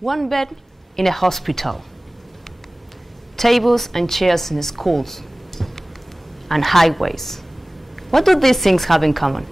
One bed in a hospital, tables and chairs in schools, and highways. What do these things have in common?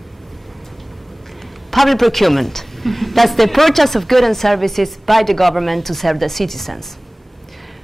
Public procurement. That's the purchase of goods and services by the government to serve the citizens.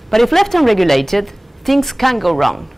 But if left unregulated, things can go wrong.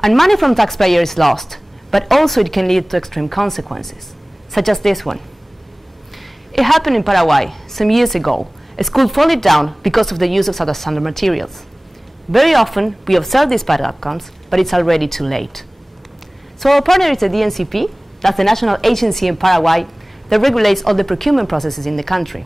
And money from taxpayers is lost, but also it can lead to extreme consequences, such as this one. It happened in Paraguay some years ago. School falling down because of the use of substandard materials. Very often, we observe these bad outcomes, but it's already too late. So our partner is the DNCP, that's the national agency in Paraguay that regulates all the procurement processes in the country.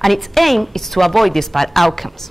And its aim is to avoid these bad outcomes.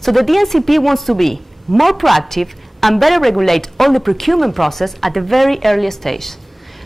So the DNCP wants to be more proactive and better regulate all the procurement process at the very early stage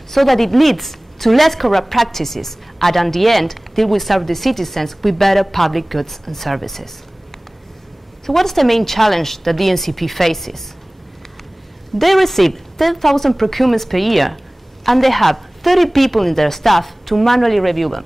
so that it leads to less corrupt practices and at the end they will serve the citizens with better public goods and services. So what is the main challenge that the DNCP faces? They receive 10,000 procurements per year and they have 30 people in their staff to manually review them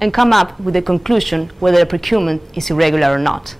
and come up with a conclusion whether a procurement is irregular or not.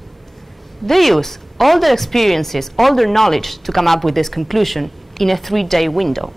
They use all their experiences, all their knowledge to come up with this conclusion in a three-day window.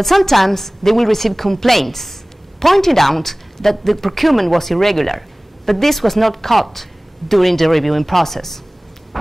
But sometimes they will receive complaints pointing out that the procurement was irregular, but this was not caught during the reviewing process.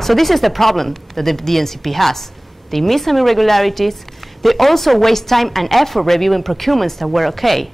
So this is the problem that the DNCP has. They miss some irregularities. They also waste time and effort reviewing procurements that were okay.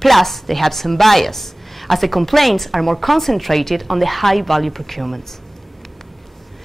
Plus, they have some bias, as the complaints are more concentrated on the high-value procurements.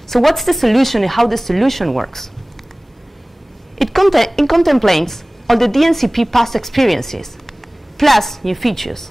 So what's the solution and how the solution works? It, conte it contemplates all the DNCP past experiences, plus new features.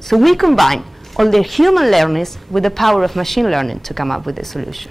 So we combine all the human learnings with the power of machine learning to come up with a solution.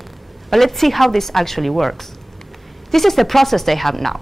But let's see how this actually works. This is the process they have now.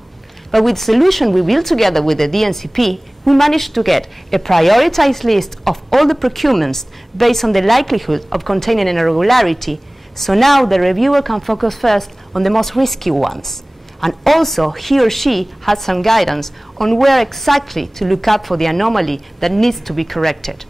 But with the solution we built together with the DNCP, we managed to get a prioritized list of all the procurements based on the likelihood of containing an irregularity. So now the reviewer can focus first on the most risky ones. And also, he or she has some guidance on where exactly to look up for the anomaly that needs to be corrected.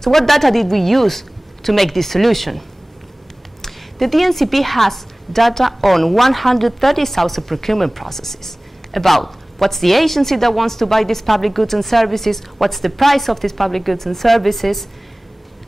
So what data did we use to make this solution? The DNCP has data on 130,000 procurement processes about what's the agency that wants to buy these public goods and services, what's the price of these public goods and services,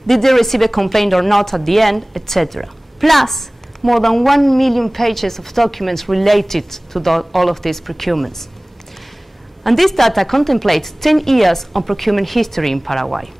did they receive a complaint or not at the end, etc. Plus, more than 1 million pages of documents related to the, all of these procurements. And this data contemplates 10 years on procurement history in Paraguay.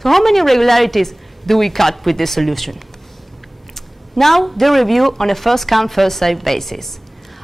So how many irregularities do we cut with this solution? Now they review on a first come, first served basis.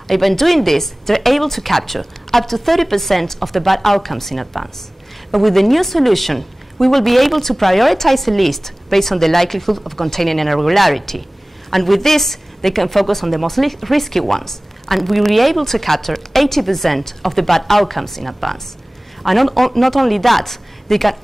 And by doing this, they're able to capture up to 30% of the bad outcomes in advance. But with the new solution, we will be able to prioritize a list based on the likelihood of containing an irregularity. And with this, they can focus on the most risky ones. And we will be able to capture 80% of the bad outcomes in advance. And not, not only that, they can,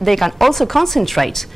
they can also concentrate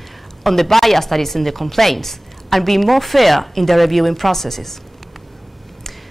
on the bias that is in the complaints and be more fair in the reviewing processes.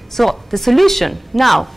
So the solution now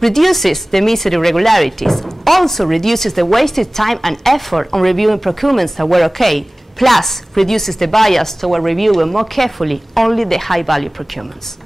reduces the missed irregularities, also reduces the wasted time and effort on reviewing procurements that were okay, plus reduces the bias toward reviewing more carefully only the high-value procurements.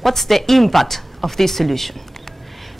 What's the impact of this solution?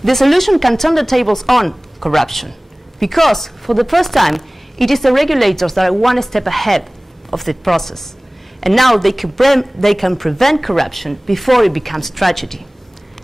The solution can turn the tables on corruption, because for the first time, it is the regulators that are one step ahead of the process. And now they can, they can prevent corruption before it becomes tragedy.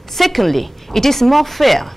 Secondly, it is more fair.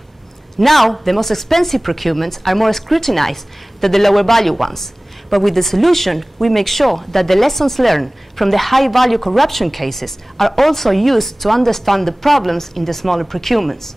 Now, the most expensive procurements are more scrutinized than the lower value ones. But with the solution, we make sure that the lessons learned from the high value corruption cases are also used to understand the problems in the smaller procurements.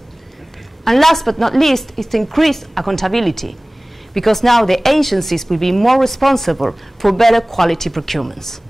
And last but not least is to increase accountability because now the agencies will be more responsible for better quality procurements.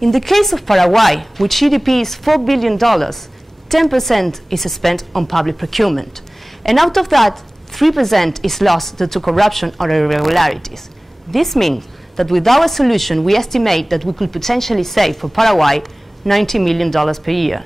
In the case of Paraguay, which GDP is $4 billion, 10% is spent on public procurement. And out of that, 3% is lost due to corruption or irregularities. This means that with our solution, we estimate that we could potentially save for Paraguay $90 million per year.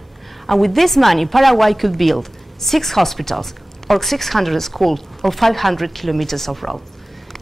And with this money, Paraguay could build six hospitals, or 600 schools, or 500 kilometers of road.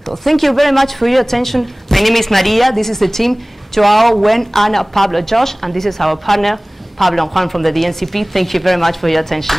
So thank you very much for your attention. My name is Maria. This is the team. Joao, Wen, Anna, Pablo, Josh, and this is our partner, Pablo and Juan from the DNCP. Thank you very much for your attention.